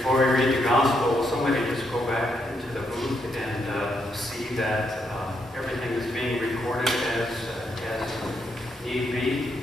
before we read the gospel, will somebody just go back into the booth and uh, see that uh, everything is being recorded as, uh, as need be?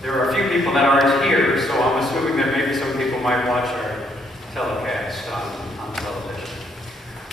There are a few people that aren't here, so I'm assuming that maybe some people might watch our telecast on, on television.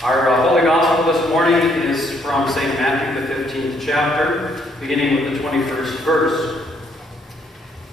Our uh, Holy Gospel this morning is from St. Matthew, the 15th chapter, beginning with the 21st verse.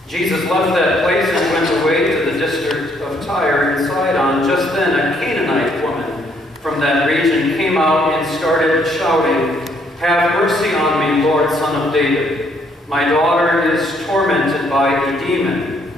Jesus left that place and went away to the district Tyre and Sidon. Just then, a Canaanite woman from that region came out and started shouting, Have mercy on me, Lord, son of David. My daughter is tormented by a demon.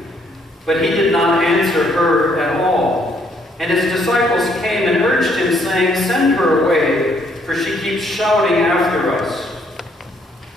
But he did not answer her at all. And his disciples came and urged him, saying, Send her away, for she keeps shouting after us.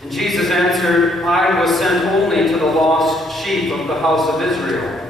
And Jesus answered, I was sent only to the lost sheep of the house of Israel.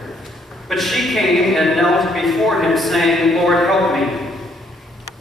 But she came and knelt before him, saying, Lord, help me.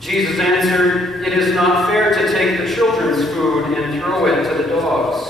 Jesus answered, It is not fair to take the children's food and throw it to the dogs.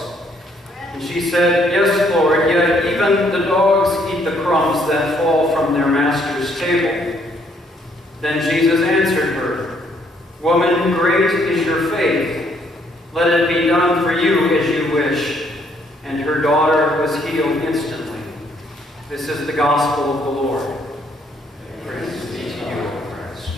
And she said, Yes, Lord, yet even the dogs eat the crumbs that fall from their master's table. Then Jesus answered her, Woman, great is your faith. Let it be done for you as you wish. And her daughter was healed instantly. This is the gospel of the Lord. Praise be to you, O Christ.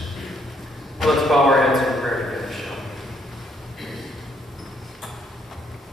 Let's bow our heads in prayer together, shall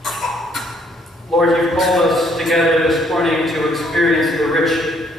we? Lord, you've called us together this morning to experience the rich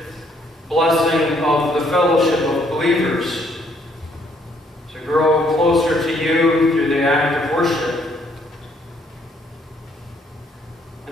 blessing of the fellowship of believers, to grow closer to you through the act of worship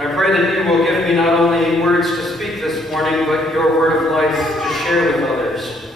and I pray that but your word of life to share with others.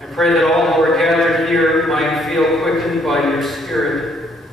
I pray that all who are gathered here might feel quickened by your Spirit.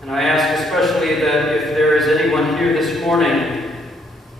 And I ask especially that if there is anyone here this morning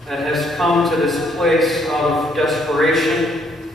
that has come to this place of desperation,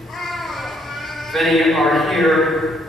if any are here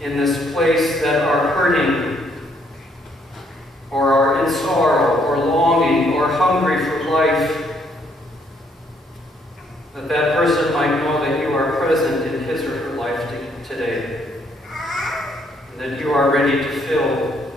in this place that are hurting or are in sorrow, or longing, or hungry for life, that that person might know that you are present in his or her life today, and that you are ready to fill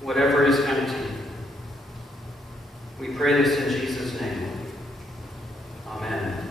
whatever is empty. We pray this in Jesus' name. Amen.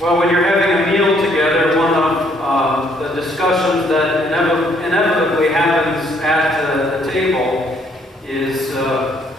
Well, when you're having a meal together, one of uh, the discussions that inevitably happens at the, the table is uh,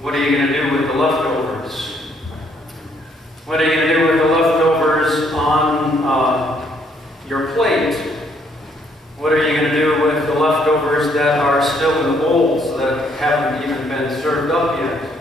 what are you going to do with the leftovers? What are you going to do with the leftovers on uh, your plate? What are you going to do with the leftovers that are still in the bowls that haven't even been served up yet?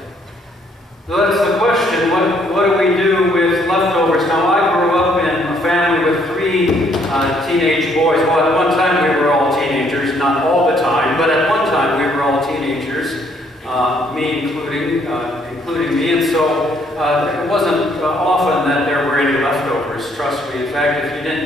So that's the question. What, what do we do with leftovers? Now, I grew up in a family with three uh, teenage boys. Well, at one time we were all teenagers, not all the time, but at one time we were all teenagers, uh, me including, uh, including me. And so uh, it wasn't uh, often that there were any leftovers, trust me. In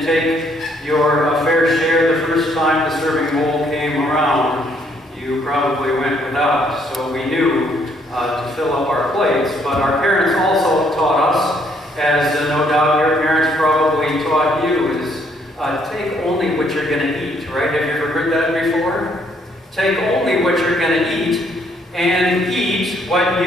take your uh, fair share the first time the serving bowl came around, you probably went without. So we knew uh, to fill up our plates. But our parents also taught us, as uh, no doubt your parents probably taught you, is uh, take only what you're going to eat, right? Have you ever heard that before? Take only what you're going to eat and eat what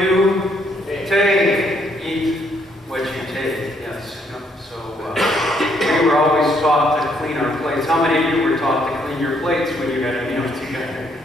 you take. Eat what you take, yes. So uh, we were always taught to clean our plates. How many of you were taught to clean your plates when you had a meal together?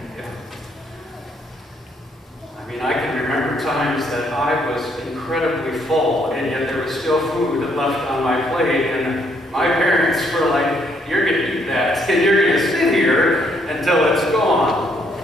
I mean, I can remember times that I was incredibly full, and yet there was still food left on my plate, and my parents were like, you're going to eat that, and you're going to sit here until it's gone.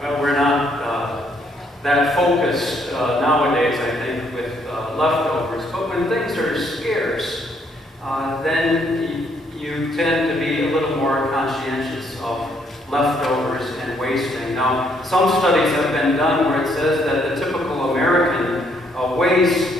Well, we're not uh, that focused uh, nowadays, I think, with uh, leftovers, but when things are scarce, uh, then you tend to be a little more conscientious of leftovers and wasting. Now, some studies have been done where it says that the typical American uh,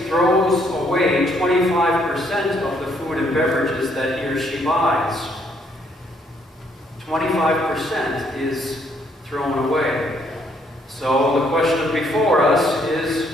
throws away 25% of the food and beverages that he or she buys. 25% is thrown away. So the question before us is,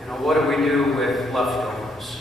you know, what do we do with leftovers?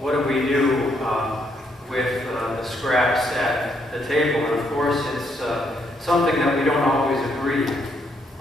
What do we do uh, with uh, the scraps at the table? And of course, it's uh, something that we don't always agree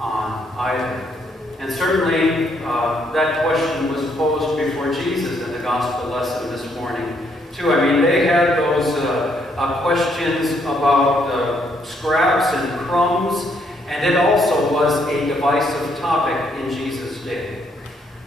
on either. And certainly, uh, that question was posed before Jesus in the gospel lesson this morning, too. I mean, they had those uh, uh, questions about scraps and crumbs, and it also was a divisive topic in Jesus' day.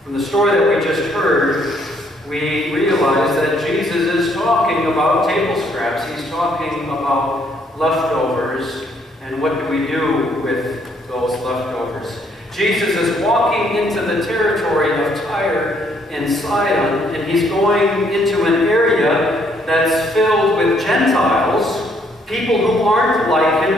From the story that we just heard, we realize that Jesus is talking about table scraps. He's talking about leftovers, and what do we do with those leftovers? Jesus is walking into the territory of Tyre and Sidon, and he's going into an area that's filled with Gentiles, people who aren't like him,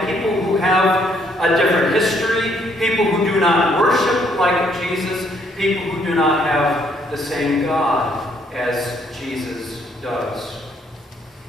people who have a different history, people who do not worship like Jesus, people who do not have the same God as Jesus does.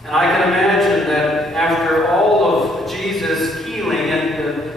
And I can imagine that after all of Jesus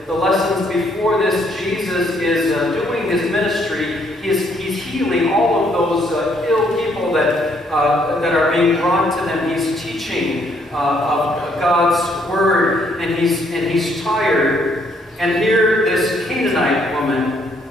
the, lessons before this, Jesus is uh, doing his ministry. He's, he's healing all of those uh, ill people that, uh, that are being brought to them. He's teaching uh, of God's word, and he's, and he's tired. And here, this Canaanite woman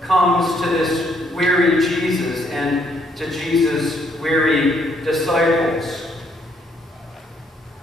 comes to this weary Jesus and to Jesus' weary disciples.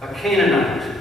A Canaanite,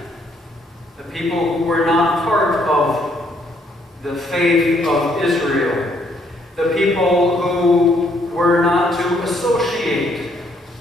the people who were not part of the faith of Israel, the people who were not to associate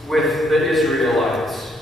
with the Israelites,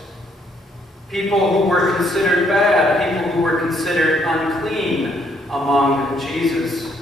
people who were considered bad, people who were considered unclean among Jesus'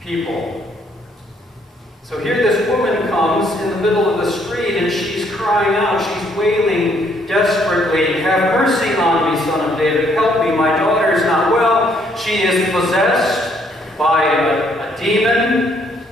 people. So here this woman comes in the middle of the street and she's crying out, she's wailing desperately, Have mercy on me, son of David, help me, my daughter is not well. She is possessed by a, a demon.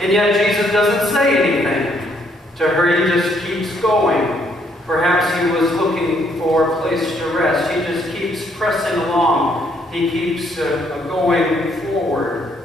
And yet Jesus doesn't say anything to her, he just keeps going. Perhaps he was looking for a place to rest. He just keeps pressing along. He keeps uh, going forward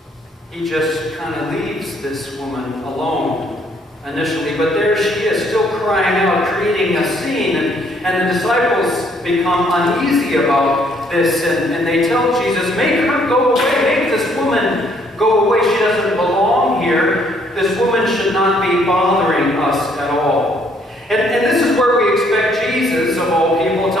he just kind of leaves this woman alone initially. But there she is, still crying out, creating a scene. And, and the disciples become uneasy about this. And, and they tell Jesus, Make her go away. Make this woman go away. She doesn't belong here. This woman should not be bothering us at all. And, and this is where we expect Jesus, of all people, to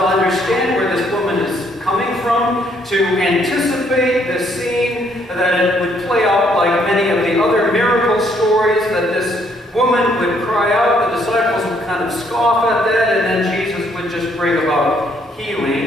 understand where this woman is coming from, to anticipate the scene that it would play out like many of the other miracle stories, that this woman would cry out, the disciples would kind of scoff at that, and then Jesus would just bring about healing,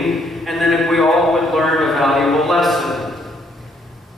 and then if we all would learn a valuable lesson.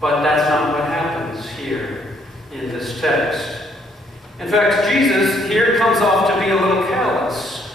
But that's not what happens here in this text. In fact, Jesus here comes off to be a little callous.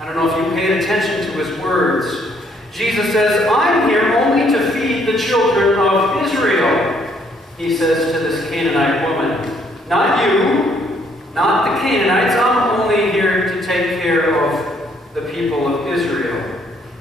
I don't know if you paid attention to his words. Jesus says, I'm here only to feed the children of Israel. He says to this Canaanite woman, Not you, not the Canaanites. I'm only here to take care of the people of Israel.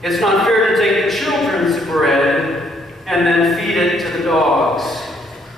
It's not fair to take the children's bread and then feed it to the dogs,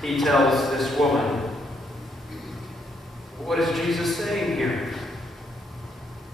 he tells this woman. What is Jesus saying here?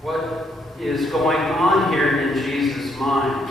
What is going on here in Jesus' mind?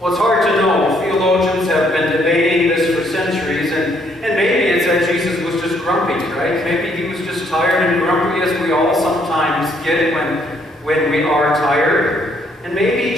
Well, it's hard to know. Theologians have been debating this for centuries, and, and maybe it's that Jesus was just grumpy, right? Maybe he was just tired and grumpy, as we all sometimes get when, when we are tired. And maybe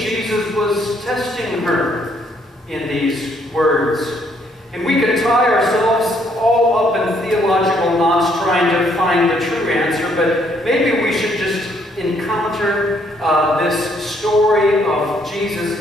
testing her in these words. And we could tie ourselves all up in theological knots trying to find the true answer, but maybe we should just encounter uh, this story of Jesus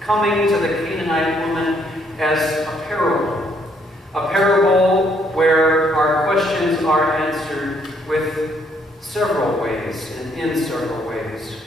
coming to the Canaanite woman as a parable. A parable where our questions are answered with several ways and in several ways.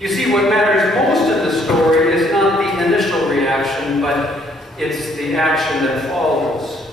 You see, what matters most in the story is not the initial reaction, but it's the action that follows.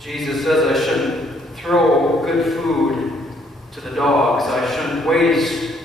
Jesus says I shouldn't throw good food to the dogs. I shouldn't waste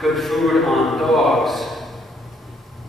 good food on dogs.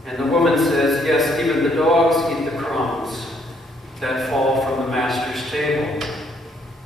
And the woman says, Yes, even the dogs eat the crumbs that fall from the master's table.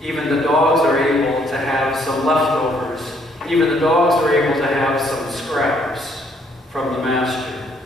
Even the dogs are able to have some leftovers. Even the dogs are able to have some scraps from the master.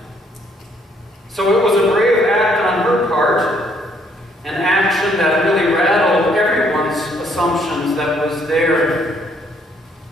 So it was a brave act on her part, an action that really rattled everyone's assumptions that was there,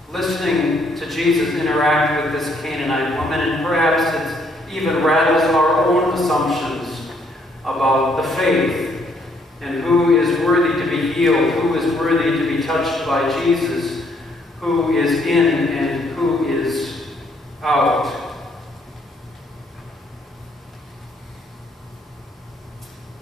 listening to Jesus interact with this Canaanite woman, and perhaps it even rattles our own assumptions about the faith and who is worthy to be healed, who is worthy to be touched by Jesus, who is in and out.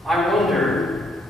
I wonder,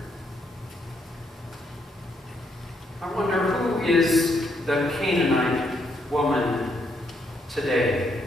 I wonder who is the Canaanite woman today?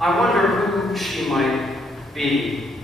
I wonder who she might be.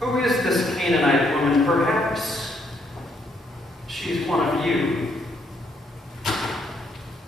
Who is this Canaanite woman? Perhaps she's one of you.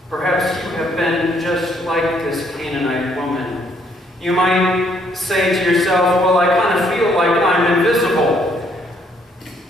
Perhaps you have been just like this Canaanite woman. You might say to yourself, well, I kind of feel like I'm invisible.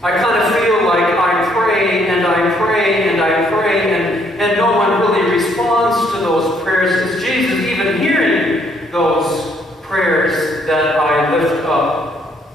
I kind of feel like I pray and I pray and I pray and, and no one really responds to those prayers. Is Jesus even hearing those prayers that I lift up?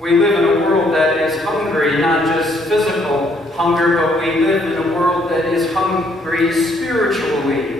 We live in a world that is hungry, not just physical hunger, but we live in a world that is hungry spiritually.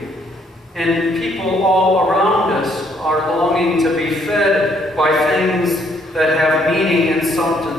And all around us are longing to be fed by things that have meaning and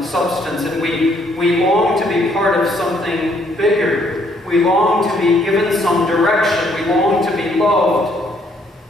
substance. And we, we long to be part of something bigger. We long to be given some direction. We long to be loved.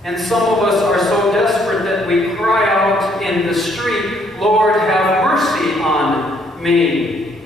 And some of us are so desperate that we cry out in the street, Lord, have mercy on me.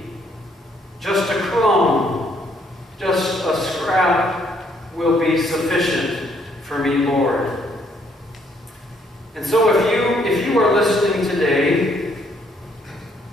Just a crumb, just a scrap will be sufficient for me, Lord. And so if you if you are listening today,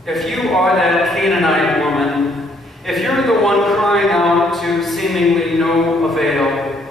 if you are that Canaanite woman, if you're the one crying out to seemingly no avail,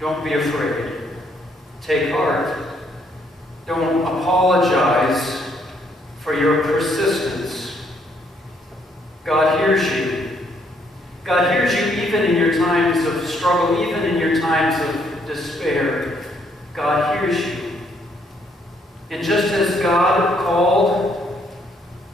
don't be afraid. Take heart. Don't apologize for your persistence. God hears you. God hears you even in your times of struggle, even in your times of despair, God hears you. And just as God called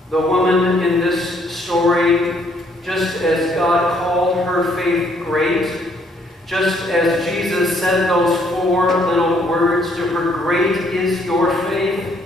the woman in this story, just as God called her faith great, just as Jesus said those four little words to her, Great is your faith,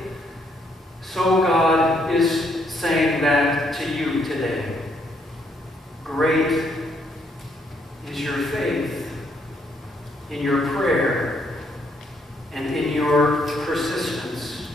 so God is saying that to you today. Great is your faith in your prayer, and in your persistence.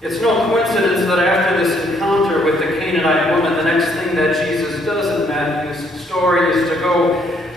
It's no coincidence that after this encounter with the Canaanite woman, the next thing that Jesus does in Matthew's story is to go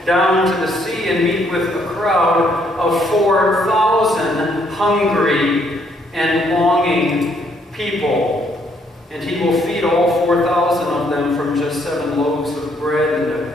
down to the sea and meet with a crowd of 4,000 hungry and longing people. And he will feed all 4,000 of them from just seven loaves of bread and a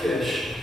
fish.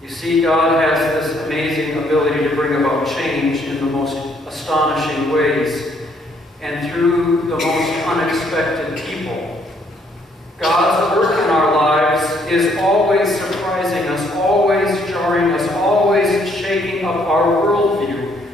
You see, God has this amazing ability to bring about change in the most astonishing ways and through the most unexpected people. God's work in our lives is always surprising us, always jarring us, always shaking up our worldview.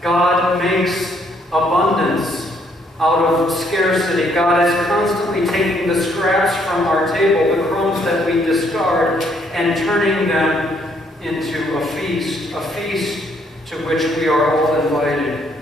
God makes abundance out of scarcity. God is constantly taking the scraps from our table, the crumbs that we discard, and turning them into a feast, a feast to which we are all invited.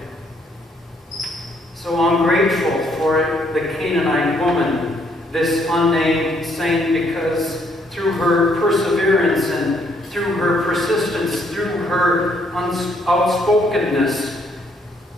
So I'm grateful for the Canaanite woman, this unnamed saint, because through her perseverance and through her persistence, through her outspokenness,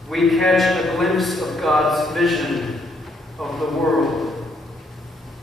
we catch a glimpse of God's vision of the world.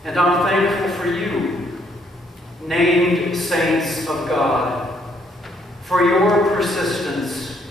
And I'm thankful for you, named saints of God for your persistence,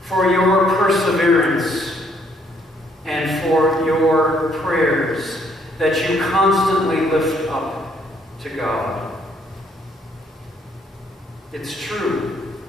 for your perseverance, and for your prayers that you constantly lift up to God. It's true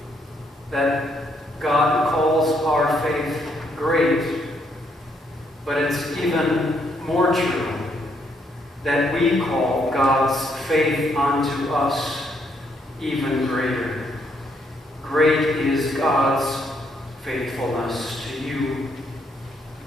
that God calls our faith great, But it's even more true that we call God's faith unto us even greater. Great is God's faithfulness to you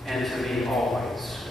and to me always.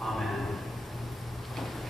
Amen.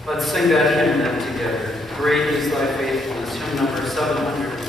Let's sing that hymn then together. Great is thy faithfulness, hymn number 700.